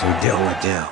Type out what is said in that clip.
So deal with deal.